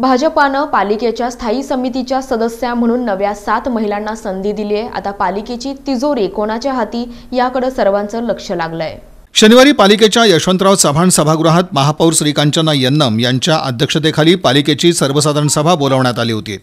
भाजपानं पालिकेच्या स्थायी समितीच्या सदस्या म्हणून नव्या सात महिलांना संधी दिली आहे. आता पालिकेची तिजोरी कोणाच्या हाती याकडे सर्वांचं लक्ष लागलंय. शनिवारी पालिकेच्या यशवंतराव चव्हाण सभागृहात महापौर श्रीकांचना यन्नम यांच्या अध्यक्षतेखाली पालिकेची सर्वसाधारण सभा बोलावण्यात आली होती.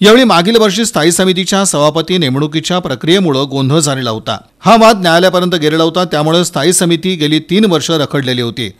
यावेळी मागील वर्षी स्थायी समितीच्या सभापती नेमणुकीच्या प्रक्रियेमुळे गोंधळ झालेला होता. हा वाद न्यायालयापर्यंत गेलेला होता त्यामुळे स्थायी समिती गेली तीन वर्ष रखडलेली होती.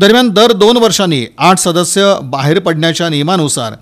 दरम्यान दर दोन वर्षांनी आठ सदस्य बाहेर पडण्याच्या नियमानुसार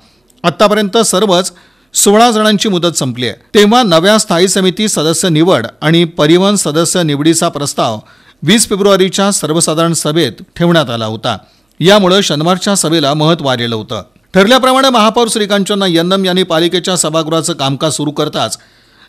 आत्तापर्यंत सर्वच सोळा जणांची मुदत संपली आहे. तेव्हा नव्या स्थायी समिती सदस्य निवड आणि परिवहन सदस्य निवडीचा प्रस्ताव वीस फेब्रुवारीच्या सर्वसाधारण सभेत ठेवण्यात आला होता. यामुळे शनिवारच्या सभेला महत्त्व आलेलं होतं. ठरल्याप्रमाणे महापौर श्रीकांचना यन्नम यांनी पालिकेच्या सभागृहाचं कामकाज सुरू करताच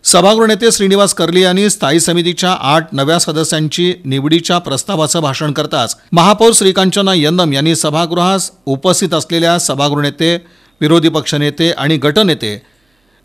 सभागृह नेते श्रीनिवास कर्ली यांनी स्थायी समितीच्या आठ नव्या सदस्यांची निवडीच्या प्रस्तावाचं भाषण करताच महापौर श्रीकांचना यन्नम यांनी सभागृहास उपस्थित असलेल्या सभागृह नेते विरोधी पक्षनेते आणि गटनेते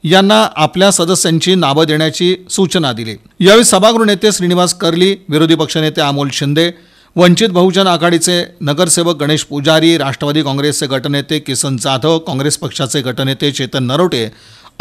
यांना आपल्या सदस्यांची नावं देण्याची सूचना दिली. यावेळी सभागृह नेते श्रीनिवास कर्ली विरोधी पक्षनेते अमोल शिंदे वंचित बहुजन आघाडीचे नगरसेवक गणेश पुजारी राष्ट्रवादी काँग्रेसचे गटनेते किसन जाधव काँग्रेस पक्षाचे गटनेते चेतन नरोटे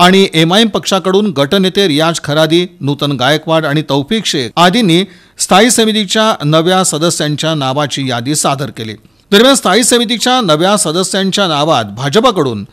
आणि एमआयएम पक्षाकडून गटनेते रियाज खरादी नूतन गायकवाड आणि तौफिक शेख आदींनी स्थायी समितीच्या नव्या सदस्यांच्या नावाची यादी सादर केली. दरम्यान स्थायी समितीच्या नव्या सदस्यांच्या नावात भाजपाकडून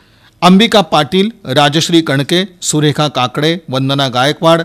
अंबिका पाटील राजश्री कणके सुरेखा काकडे वंदना गायकवाड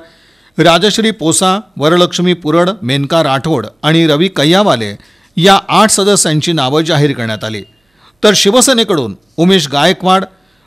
राजश्री पोसा वरलक्ष्मी पुरड मेनका राठोड आणि रवी कैयावाले या आठ सदस्यांची नावं जाहीर करण्यात आली. तर शिवसेनेकडून उमेश गायकवाड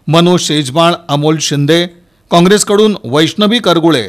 मनोज शेजबाळ अमोल शिंदे काँग्रेसकडून वैष्णवी करगुळे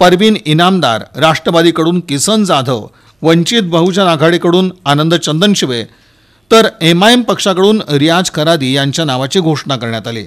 परवीन इनामदार राष्ट्रवादीकडून किसन जाधव वंचित बहुजन आघाडीकडून आनंद चंदनशिवे तर एम आय एम पक्षाकडून रियाज खरादी यांच्या नावाची घोषणा करण्यात आली.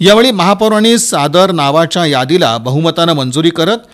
यावेळी महापौरांनी सादर नावाच्या यादीला बहुमतानं मंजुरी करत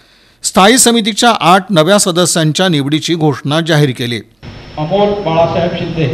स्थायी समितीच्या आठ नव्या सदस्यांच्या निवडीची घोषणा जाहीर केली. अमोल बाळासाहेब शिंदे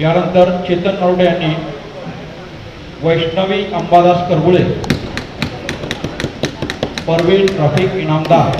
यानंतर चेतन नरोडे यांनी वैष्णवी अंबादास करगुळे परवीन रफिक इनामदार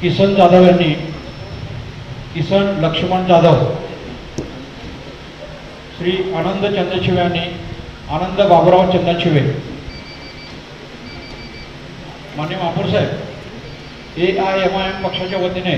किसन जाधव यांनी किसन लक्ष्मण जाधव श्री आनंद चंद्रशिवे यांनी आनंद बाबुराव चंद्रशिवे मान्य महापूर साहेब A I M I M पक्षाच्या वतीने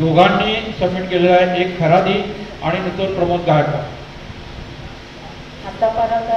दोघांनी सबमिट केलेला आहे. एक खरादी आणि नंतर प्रमोद गायकवाड. आतापर्यंत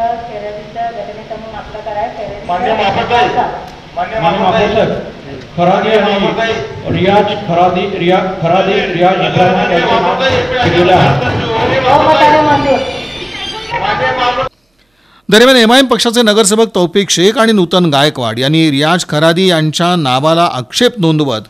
घटनेचा म्हणून आपला कराय मान्य महापौर मान्य मान्य महापौर महापौर साहेब. खरादी आणि रियाज खरादी रिया खरादी रियाज इब्राहिम यांचे केलेलं आहे. बहुमताने मंजूर दरम्यान एम आय एम पक्षाचे नगरसेवक तौफिक शेख आणि नूतन गायकवाड यांनी रियाज खरादी यांच्या नावाला आक्षेप नोंदवत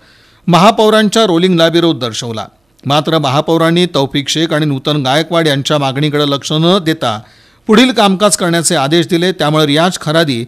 महापौरांच्या रोलिंगला विरोध दर्शवला. मात्र महापौरांनी तौफिक शेख आणि नूतन गायकवाड यांच्या मागणीकडे लक्ष न देता पुढील कामकाज करण्याचे आदेश दिले. त्यामुळे रियाज खरादी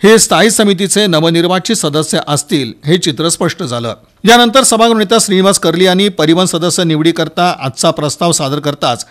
हे स्थायी समितीचे नवनिर्वाचित सदस्य असतील हे चित्र स्पष्ट झालं. यानंतर सभागृह नेता श्रीनिवास कर्ली यांनी परिवहन सदस्य निवडीकरता आजचा प्रस्ताव सादर करताच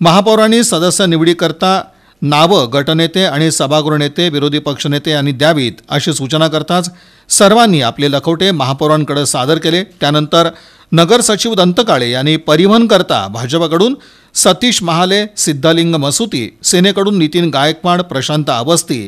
महापौरांनी सदस्य निवडीकरता नावं गटनेते आणि सभागृह नेते विरोधी पक्षनेते यांनी द्यावीत अशी सूचना करताच सर्वांनी आपले लखोटे महापौरांकडे सादर केले. त्यानंतर नगर सचिव दंतकाळे यांनी परिवहनकरता भाजपाकडून सतीश महाले सिद्धालिंग मसुती सेनेकडून नितीन गायकवाड प्रशांत अवस्थी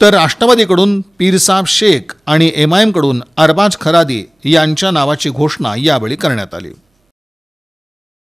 तर राष्ट्रवादीकडून पीरसाब शेख आणि एम आय एमकडून अरबाज खरादी यांच्या नावाची घोषणा यावेळी करण्यात आली.